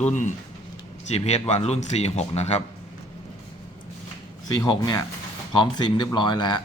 รุ่น GPS วันรุ่น 46 นะครับ 46 เนี่ย พร้อมซิมเรียบร้อยแล้ว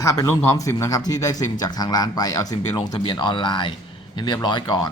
ถ้าเป็นรุ่นพร้อมซิมนะครับ ที่ได้ซิมจากทางร้านไป เอาซิมไปลงทะเบียนออนไลน์ให้เรียบร้อยก่อน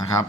นะครับ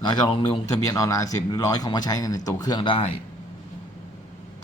หลังจากลงลงทะเบียนออนไลน์ซิมเรียบร้อยเขามาใช้ในตัวเครื่องได้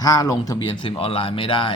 ถ้าลงทะเบียนซิมออนไลน์ไม่ได้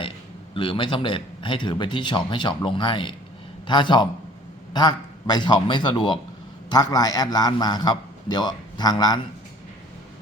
หรือไม่สำเร็จให้ถือไปที่ช็อปให้ช็อปลงให้ ถ้าช็อปถ้าไปช็อปไม่สะดวกทักไลน์แอดร้านมาครับ เดี๋ยวทางร้าน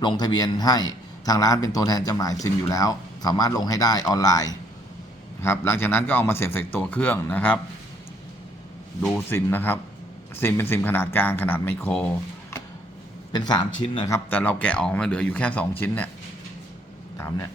ลงทะเบียนให้ทางร้านเป็นตัวแทนจำหน่ายซิมอยู่แล้ว สามารถลงให้ได้ออนไลน์ครับหลังจากนั้นก็เอามาเสียบใส่ตัวเครื่องนะครับ ดูซิมนะครับซิมเป็นซิมขนาดกลางขนาดไมโคร เป็นสามชิ้นนะครับ แต่เราแกะออกมาเหลืออยู่แค่สองชิ้นเนี่ยสามเนี่ย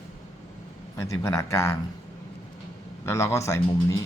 เป็นซิมขนาดกลาง แล้วเราก็ใส่มุมนี้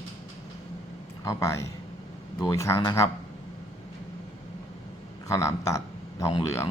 เข้าไป ดูอีกครั้งนะครับข้าวหลามตัด ทองเหลือง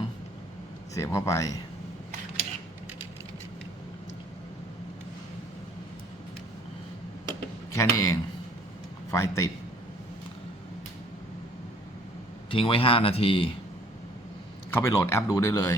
เสียบเข้าไป แค่นี้เอง ไฟติด ทิ้งไว้ 5 นาที เข้าไปโหลดแอปดูได้เลย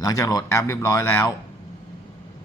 หลังจากโหลดแอปเรียบร้อยแล้ว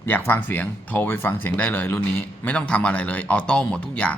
อยากฟังเสียงโทรไปฟังเสียงได้เลยรุ่นนี้ ไม่ต้องทำอะไรเลย ออโต้หมดทุกอย่าง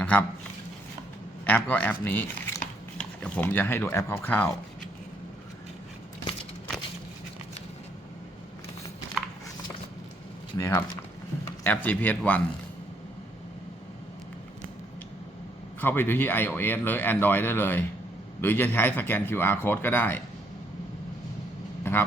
นะครับ แอปก็แอปนี้ ผมจะให้ดูแอปคร่าวๆนี่ครับ แอป GPS One เข้าไปดูที่ iOS หรือ Android ได้เลย หรือจะใช้สแกน QR code ก็ได้นะครับ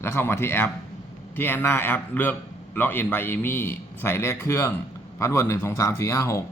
แล้วเข้ามาที่แอป ที่แอนหน้าแอปเลือก Login by Amy ใส่เลขเครื่อง พาสเวิร์ดหนึ่งสองสามสี่ห้าหก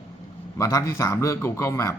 บรรทัดที่3เลือก Google Map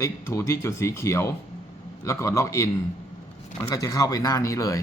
ติ๊กถูที่จุดสีเขียว แล้วกดล็อกอิน มันก็จะเข้าไปหน้านี้เลย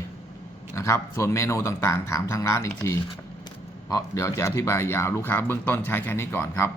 นะครับ ส่วนเมนูต่างๆ ถามทางร้านอีกที เพราะเดี๋ยวจะอธิบายยาวลูกค้าเบื้องต้นใช้แค่นี้ก่อนครับ